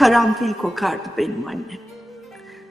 karanfil kokardı benim annem.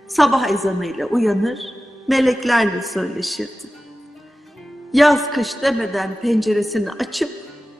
Sabah ezanıyla uyanır, meleklerle söyleşirdi. Yaz kış demeden penceresini açıp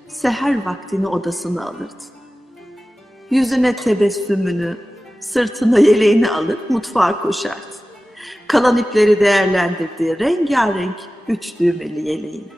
seher vaktini odasına alırdı. Yüzüne tebessümünü, sırtına yeleğini alıp mutfağa koşardı. Kalan ipleri değerlendirdiği rengarenk üç düğmeli yeleğini.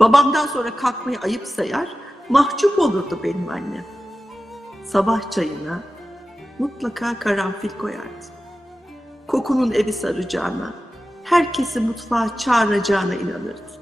Babamdan sonra kalkmayı ayıp sayar, mahcup olurdu benim annem. Sabah çayına mutlaka karanfil koyardı. Kokunun evi saracağına, herkesi mutfağa çağıracağına inanırdı.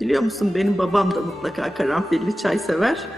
Biliyor musun benim babam da mutlaka karanfilli çay sever.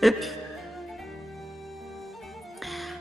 Hep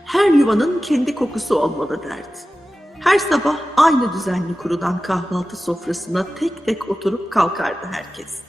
her yuvanın kendi kokusu olmalı derdi. Her sabah aynı düzenli kurulan kahvaltı sofrasına tek tek oturup kalkardı herkes.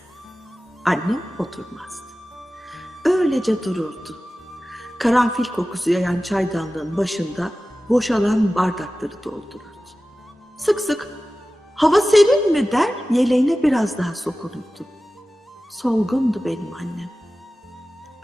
Annem oturmazdı. Öylece dururdu. Karanfil kokusu yayan çaydanlığın başında boşalan bardakları doldururdu. Sık sık hava serin mi der yeleğine biraz daha sokulurdu. Solgundu benim annem.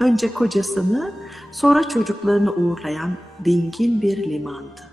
Önce kocasını sonra çocuklarını uğurlayan dingin bir limandı.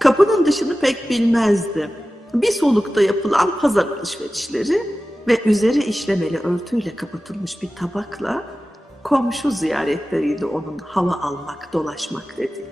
Kapının dışını pek bilmezdi. Bir solukta yapılan pazar alışverişleri ve üzeri işlemeli örtüyle kapatılmış bir tabakla komşu ziyaretleriydi onun hava almak, dolaşmak dediği.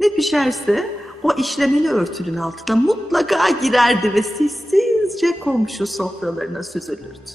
Ne pişerse o işlemeli örtünün altına mutlaka girerdi ve sessizce komşu sofralarına süzülürdü.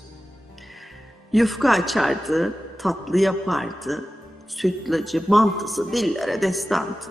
Yufka açardı, tatlı yapardı, sütlacı, mantısı dillere destandı.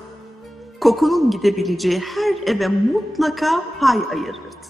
Kokunun gidebileceği her eve mutlaka pay ayırırdı.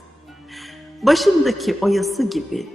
Başındaki oyası gibi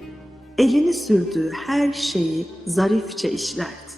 elini sürdüğü her şeyi zarifçe işlerdi.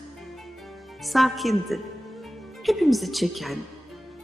Sakindi, hepimizi çeken,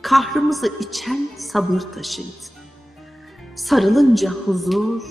kahrımızı içen sabır taşıydı. Sarılınca huzur,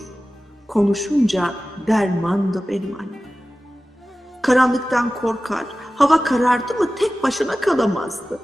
konuşunca dermandı benim annem. Karanlıktan korkar, hava karardı mı tek başına kalamazdı.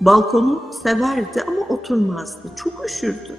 Balkonu severdi ama oturmazdı, çok üşürdü.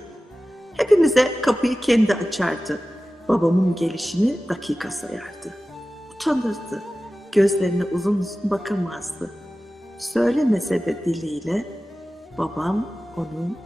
Hepimize kapıyı kendi açardı. Babamın gelişini dakika sayardı. Utanırdı, gözlerine uzun uzun bakamazdı. Söylemese de diliyle babam onun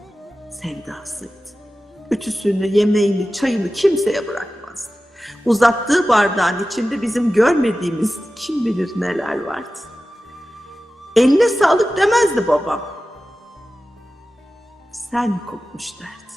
sevdasıydı. Ütüsünü, yemeğini, çayını kimseye bırakmazdı. Uzattığı bardağın içinde bizim görmediğimiz kim bilir neler vardı. Eline sağlık demezdi babam. Sen kokmuş derdi.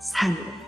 Sen olmuş.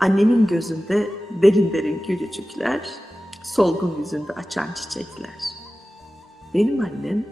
Annemin gözünde derin derin gülücükler, solgun yüzünde açan çiçekler. Benim annem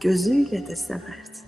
gözüyle de severdi.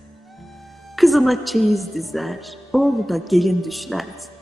Kızına çeyiz dizer, oğlu da gelin düşlerdi.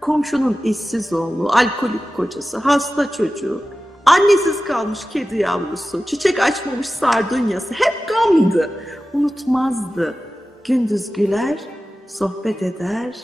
Komşunun işsiz oğlu, alkolik kocası, hasta çocuğu, annesiz kalmış kedi yavrusu, çiçek açmamış sardunyası hep gamdı. Unutmazdı. Gündüz güler, sohbet eder,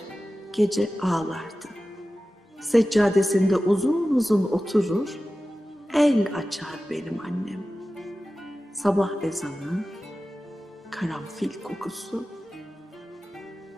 gece ağlardı. Seccadesinde uzun uzun oturur, el açar benim annem. Sabah ezanı, karanfil kokusu,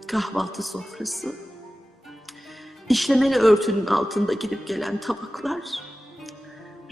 kahvaltı sofrası, işlemeli örtünün altında gidip gelen tabaklar,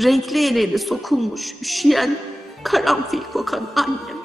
renkli yeleğine sokulmuş, üşüyen, karanfil kokan annem.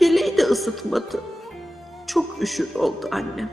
Yeleği de ısıtmadı. Çok üşür oldu annem.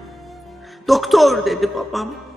Doktor dedi babam.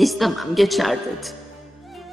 İstemem geçer dedi.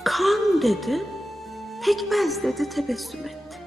Kan dedi. Pekmez dedi tebessüm etti.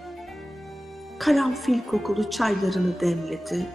Karanfil kokulu çaylarını demledi.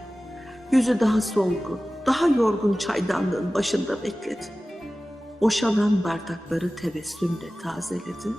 Yüzü daha solgun, daha yorgun çaydanlığın başında bekledi. Boşalan bardakları tebessümle tazeledi.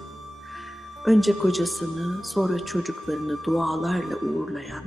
Önce kocasını, sonra çocuklarını dualarla uğurlayan,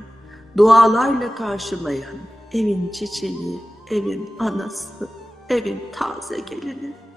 dualarla karşılayan, evin çiçeği, evin anası, evin taze gelini.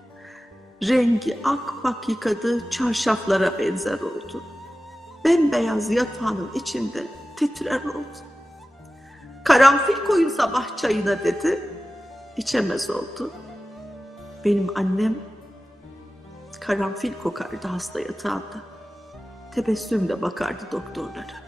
Rengi akbak yıkadığı çarşaflara benzer oldu. Bembeyaz yatağının içinde titrer oldu. Karanfil koyun sabah çayına dedi. İçemez oldu. Benim annem karanfil kokardı hasta yatağında. Tebessümle bakardı doktorlara.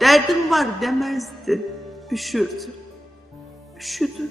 Derdim var demezdi. Üşürdü. Üşüdü.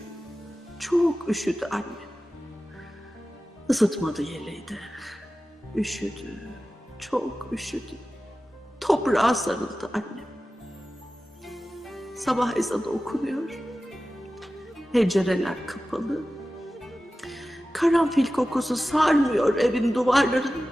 Çok üşüdü annem. Isıtmadı yeleği de. Üşüdü. çok üşüdü. Toprağa sarıldı annem. Sabah ezanı okunuyor. Pencereler kapalı. Karanfil kokusu sarmıyor evin duvarlarını.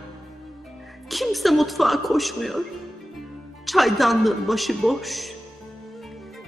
Kimse mutfağa koşmuyor. Çaydanlığın başı boş.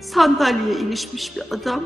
Sandalyeye ilişmiş bir adam.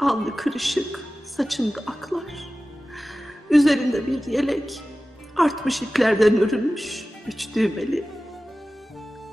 Alnı kırışık, saçında aklar. Üzerinde bir yelek, artmış iplerden örülmüş, üç düğmeli.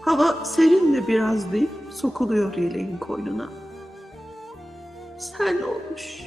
Hava serinle biraz deyip sokuluyor yeleğin koynuna. Sen olmuş,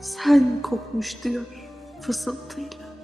sen kokmuş diyor fısıltıyla.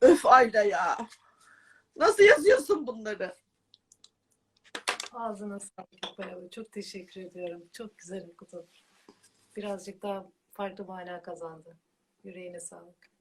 Öf Ayla ya. Nasıl yazıyorsun bunları? Ağzına sağlık bayağı. Çok teşekkür ediyorum. Çok güzel okudun. Birazcık daha farklı mana kazandı. Yüreğine sağlık.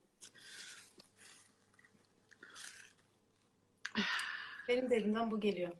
Benim de elimden bu geliyor.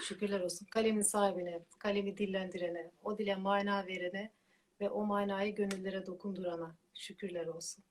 Şükürler olsun. Kalemin sahibine, kalemi dillendirene, o dile mana verene ve o manayı gönüllere dokundurana şükürler olsun.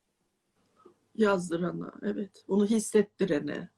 Yazdırana, evet. Onu hissettirene.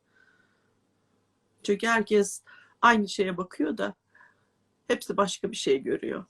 Çünkü herkes aynı şeye bakıyor da hepsi başka bir şey görüyor.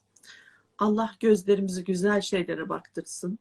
Allah gözlerimizi güzel şeylere baktırsın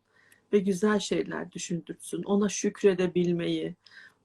ve güzel şeyler düşündürsün. Ona şükredebilmeyi,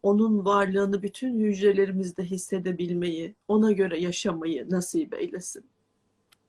onun varlığını bütün hücrelerimizde hissedebilmeyi, ona göre yaşamayı nasip eylesin.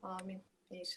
Amin. İnşallah.